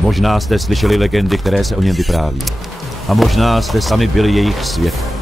Možná jste slyšeli legendy, které se o něm vypráví. A možná jste sami byli jejich svědky.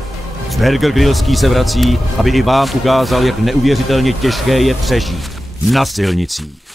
Berger Grillský se vrací, aby i vám ukázal, jak neuvěřitelně těžké je přežít na silnicích.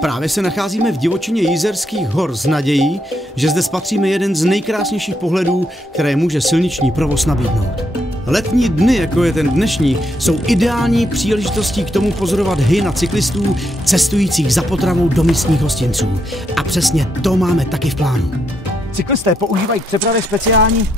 Právě se nacházíme v divočině Jízerských hor s nadějí, že zde spatříme jeden z nejkrásnějších pohledů, které může silniční provoz nabídnout. Letní dny, jako je ten dnešní, jsou ideální příležitostí k tomu pozorovat hyna cyklistů cestujících za potravou do místních hostinců. A přesně to máme taky v plánu. Cyklisté používají k přepravě speciální...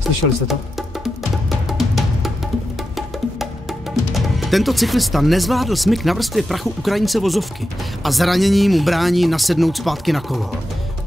Slyšeli jste to? Tento cyklista nezvládl smyk na vrstvě prachu Ukrajince vozovky a zranění mu brání nasednout zpátky na kolo.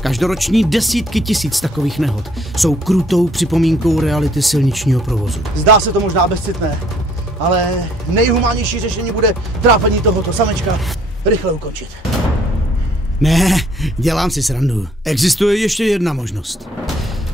Každoroční desítky tisíc takových nehod jsou krutou připomínkou reality silničního provozu. Zdá se to možná bezcitné, ale nejhumánější řešení bude trápení tohoto samečka rychle ukončit. Ne, dělám si srandu. Existuje ještě jedna možnost.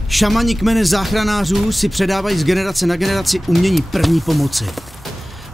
Šamani kmene záchranářů si předávají z generace na generaci umění první pomoci.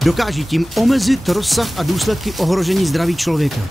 Dokáží tím omezit rozsah a důsledky ohrožení zdraví člověka.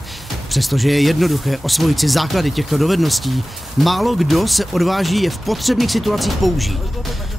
Přestože je jednoduché osvojit si základy těchto dovedností, málo kdo se odváží je v potřebných situacích použít.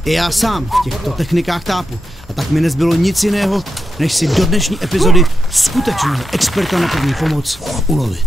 I já sám v těchto technikách tápu a tak mi nezbylo nic jiného, než si do dnešní epizody skutečného experta na první pomoc ulovit.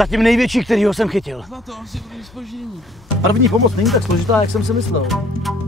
Zatím největší, kterýho jsem chytil. Na to asi bude spoždění. První pomoc není tak složitá, jak jsem si myslel.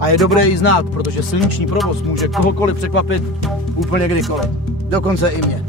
A je dobré ji znát, protože silniční provoz může kohokoliv překvapit úplně kdykoliv. Dokonce i mě.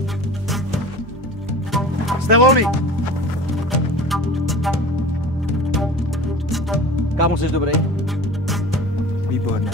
Jste volný. Kámo, jsi dobrý? Výborně.